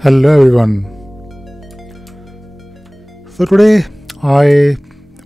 Hello everyone. So today I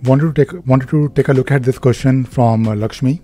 wanted to take wanted to take a look at this question from uh, Lakshmi,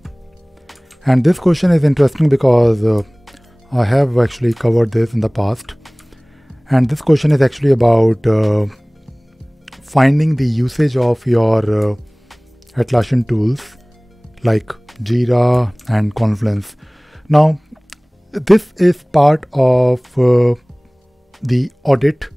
and this question is interesting because uh, I have actually covered this in the past, and this question is actually about uh, finding the usage of your uh, Atlassian tools like Jira and Confluence. Now, this is part of uh, the audit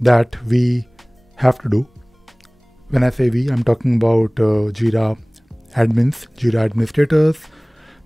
that we have to do. When I say we, I'm talking about uh, Jira admins, Jira administrators.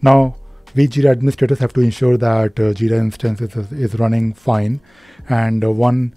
Now, we Jira administrators have to ensure that uh, Jira instance is, is running fine. And uh, one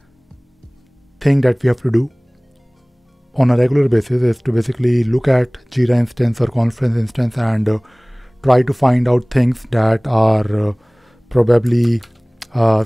thing that we have to do on a regular basis is to basically look at Jira instance or Confluence instance and uh, try to find out things that are uh, probably uh,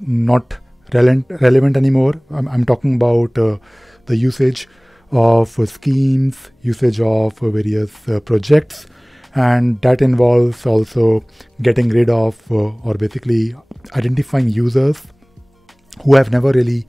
not relevant relevant anymore. I'm, I'm talking about uh, the usage of uh, schemes, usage of uh, various uh, projects, and that involves also getting rid of uh, or basically identifying users who have never really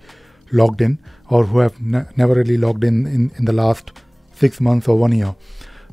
logged in or who have ne- never really logged in, in in the last six months or one year.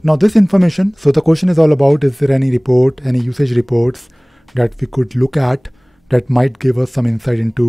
Now, this information, so the question is all about is there any report, any usage reports that we could look at that might give us some insight into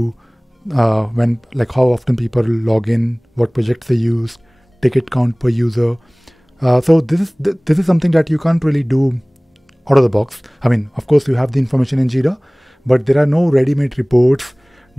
uh, when, like, how often people log in, what projects they use, ticket count per user. Uh, so this is th- this is something that you can't really do out of the box. I mean, of course, you have the information in Jira, but there are no ready-made reports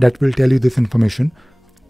that will tell you this information.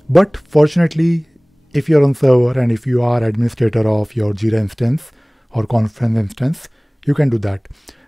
But fortunately, if you're on server and if you are administrator of your Jira instance or Confluence instance, you can do that.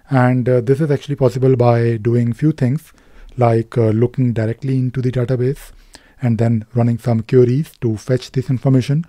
And uh, this is actually possible by doing few things like uh, looking directly into the database and then running some queries to fetch this information.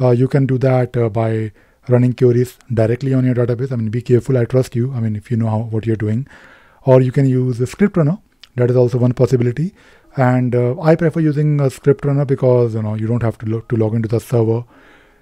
Uh, you can do that uh, by running queries directly on your database. I mean, be careful. I trust you. I mean, if you know how, what you're doing, or you can use a script runner. That is also one possibility. And uh, I prefer using a script runner because you know you don't have to log to log into the server.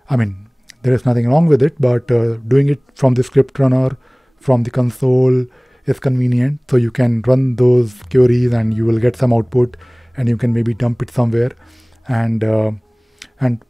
I mean, there is nothing wrong with it, but uh, doing it from the script runner from the console is convenient. So you can run those queries and you will get some output, and you can maybe dump it somewhere, and uh, and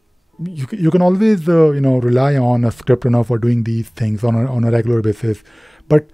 you, you can always uh, you know rely on a script runner for doing these things on a, on a regular basis. But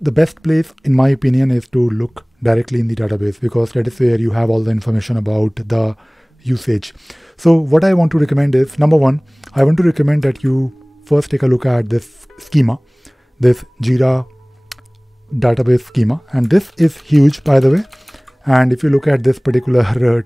the best place, in my opinion, is to look directly in the database because that is where you have all the information about the usage. So what I want to recommend is number one, I want to recommend that you first take a look at this schema, this Jira database schema, and this is huge, by the way. And if you look at this particular uh,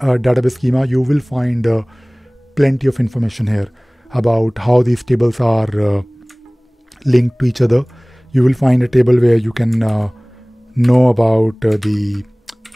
uh, database schema, you will find uh, plenty of information here about how these tables are uh, linked to each other. You will find a table where you can uh, know about uh, the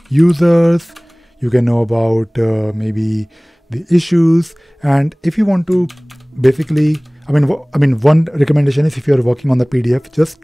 users, you can know about maybe the issues, and if you want to basically, I mean, I mean, one recommendation is if you are working on the PDF, just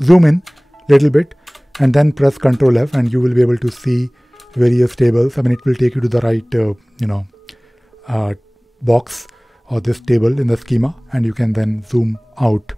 zoom in little bit and then press Control F, and you will be able to see various tables. I mean, it will take you to the right, uh, you know, uh, box or this table in the schema, and you can then zoom out.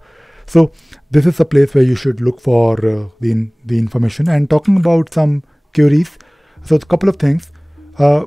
So this is a place where you should look for uh, the in, the information. And talking about some queries, so a couple of things. Uh,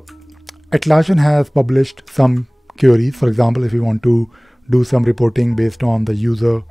Atlassian has published some queries. For example, if you want to do some reporting based on the user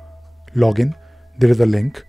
login, there is a link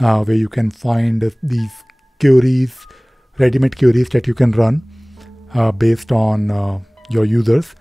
uh, where you can find these queries, ready-made queries that you can run uh, based on uh, your users.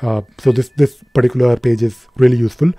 Uh, so this this particular page is really useful.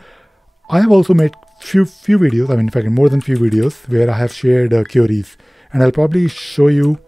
I have also made few few videos. I mean, in fact, more than few videos where I have shared uh, queries, and I'll probably show you.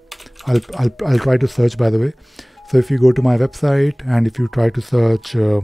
I'll, I'll I'll try to search by the way. So if you go to my website and if you try to search uh,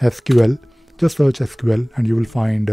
SQL, just search SQL and you will find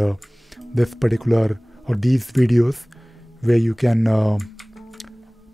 this particular or these videos where you can uh,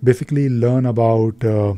basically learn about uh,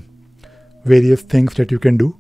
various things that you can do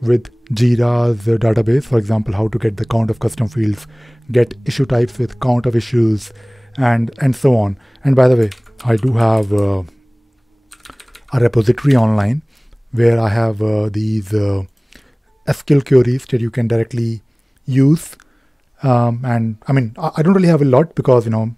with Jira's database. For example, how to get the count of custom fields, get issue types with count of issues, and and so on. And by the way, I do have uh, a repository online where I have uh, these uh, SQL queries that you can directly use. Um, and I mean, I, I don't really have a lot because you know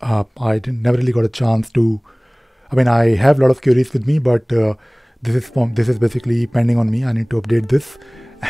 uh, I didn't, never really got a chance to. I mean, I have a lot of queries with me, but uh, this is this is basically pending on me i need to update this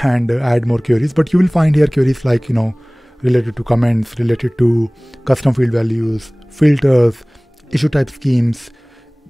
and uh, add more queries but you will find here queries like you know related to comments related to custom field values filters issue type schemes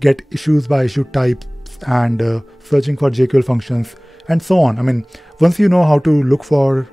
get issues by issue types and uh, searching for jql functions and so on i mean once you know how to look for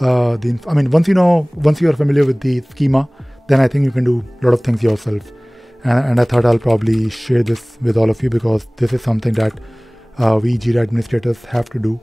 uh, the i mean once you know once you are familiar with the schema then i think you can do a lot of things yourself and, and i thought i'll probably share this with all of you because this is something that uh, we Jira administrators have to do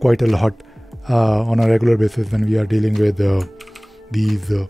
quite a lot uh, on a regular basis when we are dealing with uh, these uh,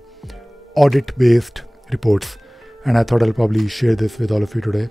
audit based reports. And I thought I'll probably share this with all of you today.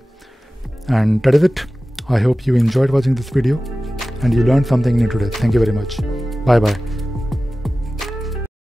And that is it. I hope you enjoyed watching this video and you learned something new today. Thank you very much. Bye bye.